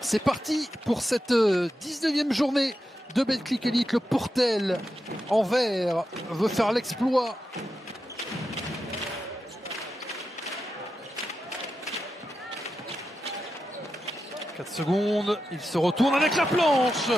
C'est parti pour cette 19e journée de Betclic Elite. Le Portel en vert veut faire l'exploit. « 4 secondes, il se retourne avec la planche.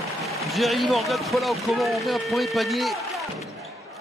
Jerry Morgan, voilà comment on met un panier.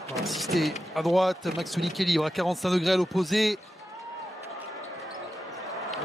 On va assister à droite, Maxwell libre à 45 degrés à l'opposé.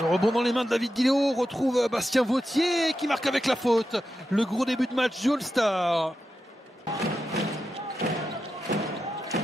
Le rebond dans les mains de David Guiléo retrouve Bastien Vautier qui marque avec la faute. Le gros début de match du All-Star.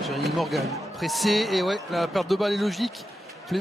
Jérémy Morgan pressé et ouais, la perte de balle est logique.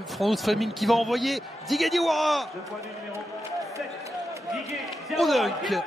Franz Flamine qui va envoyer Digadiwara au dunk.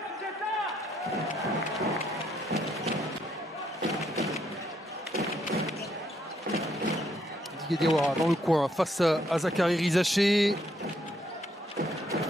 Digadiwara dans le coin face à Zachary Rizaché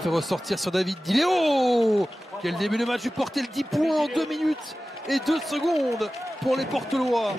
fait ressortir sur David Diléo. Quel début de match du Portel 10 points en 2 minutes et 2 secondes pour les Portelois.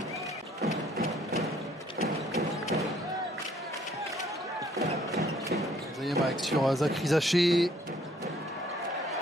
Mike sur Zachary Zaché.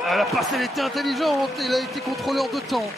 Ah, la passe elle était intelligente, elle a été contrôlée en deux temps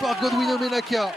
par Godwin Omenaka.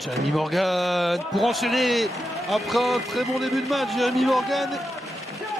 Jeremy Morgan pour enchaîner après un très bon début de match, Jeremy Morgan,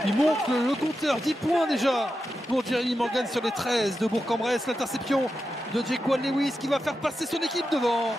il monte le, compteur 10 points déjà pour Jeremy Morgan sur les 13 de Bourg-en-Bresse. L'interception de Jaquan Lewis qui va faire passer son équipe devant.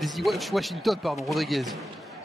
Daisy Washington, pardon, Rodriguez.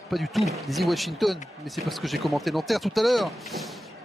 Pas du tout Daisy Washington, mais c'est parce que j'ai commenté Nanterre tout à l'heure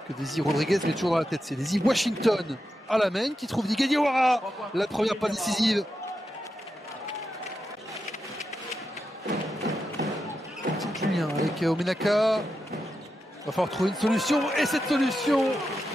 que Daisy Rodriguez met toujours dans la tête. C'est Daisy Washington à la main qui trouve Digadiwara, la première pas décisive avec Omenaka. Il va falloir trouver une solution et cette solution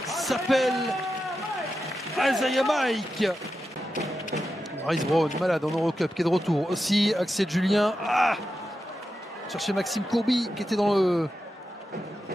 s'appelle Isaiah Mike. Rice Brown, malade en Eurocup, qui est de retour. Aussi Axel Julien. Ah Chercher Maxime Courby qui était dans le,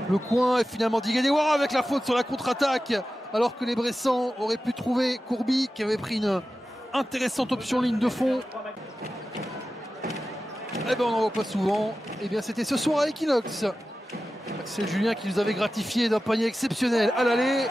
le coin. Et finalement Digadewara avec la faute sur la contre-attaque. Alors que les Bressans auraient pu trouver Courby qui avait pris une intéressante option ligne de fond. Eh ben on n'en voit pas souvent. Eh bien c'était ce soir à Equinox. C'est Julien qui nous avait gratifié d'un panier exceptionnel à l'aller.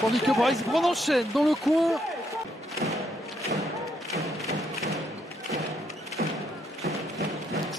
Tandis que Bryce Brown enchaîne dans le coin.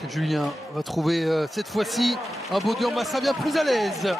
Julien va trouver euh, cette fois-ci un beau Massa bien plus à l'aise.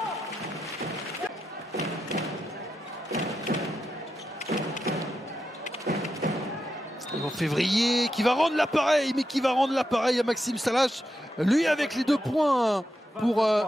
Février, qui va rendre l'appareil, mais qui va rendre l'appareil à Maxime Salache. Lui avec les deux points pour euh,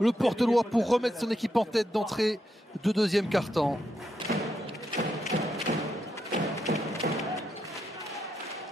le Portelois pour remettre son équipe en tête d'entrée de deuxième quart-temps.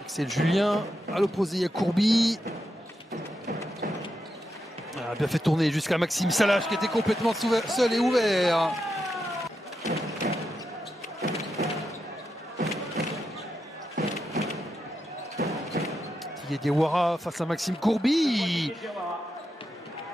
C'est Julien. À l'opposé, il y a Courby. a bien fait tourner jusqu'à Maxime Salache qui était complètement seul et ouvert. Diawara face à Maxime Courby.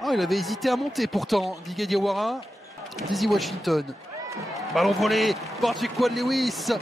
Ah, il avait hésité à monter pourtant, Digue Diawara. Dizzy Washington. Ballon volé par Jequan Lewis.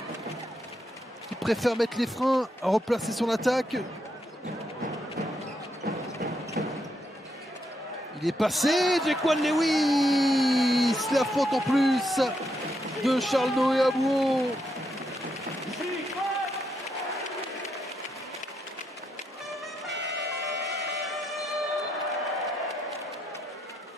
Qui préfère mettre les freins, à replacer son attaque. Il est passé, Jequan Lewis. La faute en plus de Charles Noé Abouo.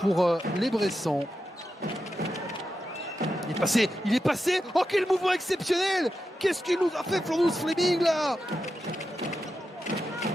Pour euh, les Bressans. Il est passé, il est passé. Oh quel mouvement exceptionnel Qu'est-ce qu'il nous a fait Florence Fleming là?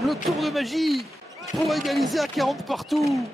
Le tour de magie pour égaliser à 40 partout.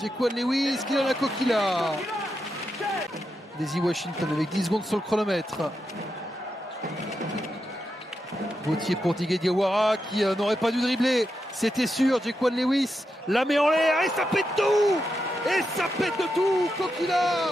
Jaquan Lewis? Qui a la coquilla. Daisy Washington avec 10 secondes sur le chronomètre. Gauthier pour Digue Diawara qui euh, n'aurait pas dû dribbler. C'était sûr. Jequan Lewis la met en l'air et ça pète tout Et ça pète de tout Coquilla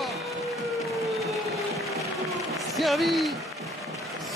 Servi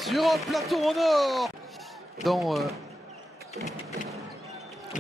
sur un plateau en or dans euh,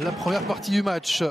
la première partie du match.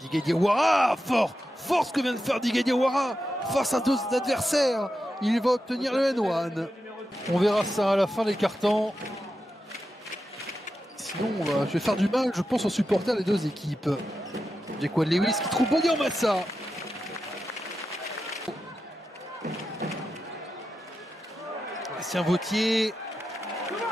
Digue Diawara, fort, fort ce que vient de faire Digue Diawara face à deux adversaires. Il va obtenir le N1. On verra ça à la fin des cartons. Sinon, je vais faire du mal, je pense, aux supporters des deux équipes. J'ai Lewis qui trouve Body en Massa. Bastien Vautier.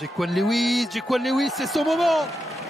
Jaquan Lewis, Lewis, c'est son moment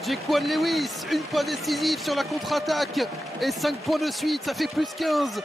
Jaquan Lewis, une pas décisive sur la contre-attaque et 5 points de suite, ça fait plus 15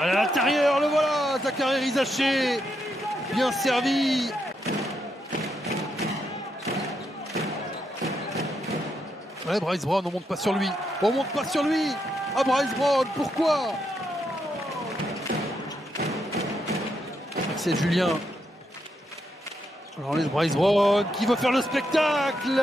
À l'intérieur, le voilà, Zachary Rizaché, bien servi. Ouais, Bryce Brown, on monte pas sur lui. On monte pas sur lui. Ah, Bryce Brown, pourquoi? C'est Julien. Alors, les Bryce Brown qui veut faire le spectacle?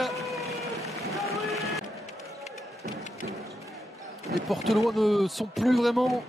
Les porte loin ne sont plus vraiment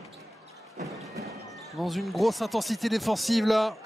dans une grosse intensité défensive là.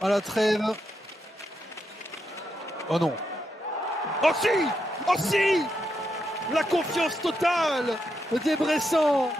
À la trêve. Oh non. Oh si Oh si La confiance totale des Bressans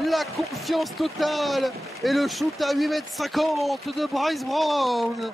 La confiance totale Et le shoot à 8m50 de Bryce Brown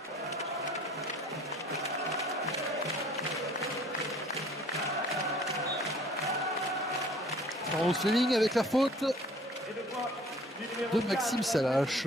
En avec la faute de Maxime Salache.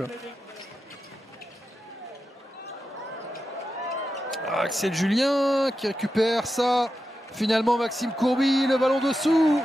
Axel Julien qui récupère ça. Finalement Maxime Courby, le ballon dessous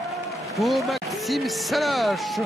pour Maxime Salache.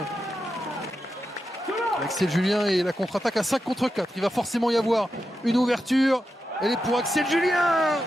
Axel Julien et la contre-attaque à 5 contre 4. Il va forcément y avoir une ouverture. Elle est pour Axel Julien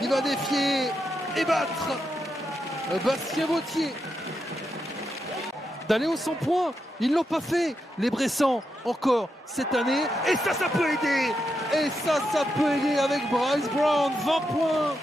qui va défier et battre Bastien Vautier d'aller au 100 points. Ils l'ont pas fait. Les Bressans encore cette année. Et ça, ça peut aider. Et ça, ça peut aider avec Bryce Brown. 20 points.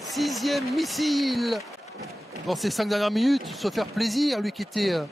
Sixième missile. Dans ces cinq dernières minutes, se faire plaisir. Lui qui était euh,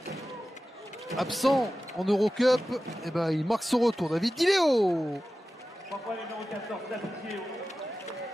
absent en Eurocup, et eh ben, il marque son retour. David Diléo.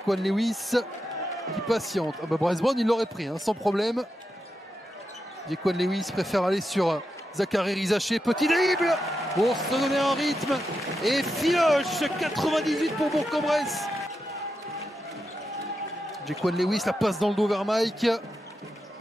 Quan Lewis qui patiente. Ah bah, Bryce Brown, il l'aurait pris hein, sans problème. Jaquan Lewis préfère aller sur Zachary Rizaché. Petit dribble pour se donner un rythme. Et Filoche, 98 pour Bourg-en-Bresse. Lewis, la passe dans le dos vers Mike.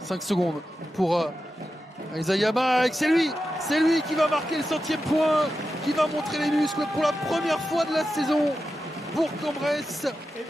5 secondes pour euh, Isaiah Mike. C'est lui, c'est lui qui va marquer le centième point, qui va montrer les muscles pour la première fois de la saison. Bourg-en-Bresse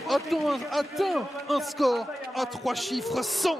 atteint, atteint un score à trois chiffres, 100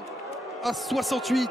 à 68.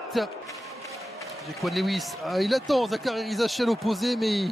Lewis. Ah, il attend Zachary Rizachi à l'opposé, mais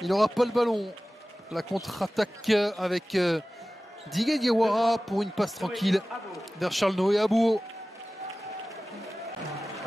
il n'aura pas le ballon. La contre-attaque avec euh, Diawara pour une passe tranquille vers Charles Noé Abou.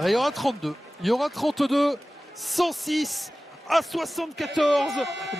Il y aura 32. Il y aura 32. 106 à 74.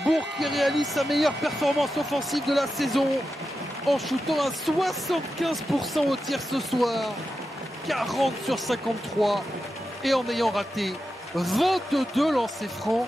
Bourg qui réalise sa meilleure performance offensive de la saison en shootant à 75% au tir ce soir. 40 sur 53 et en ayant raté 22 lancers francs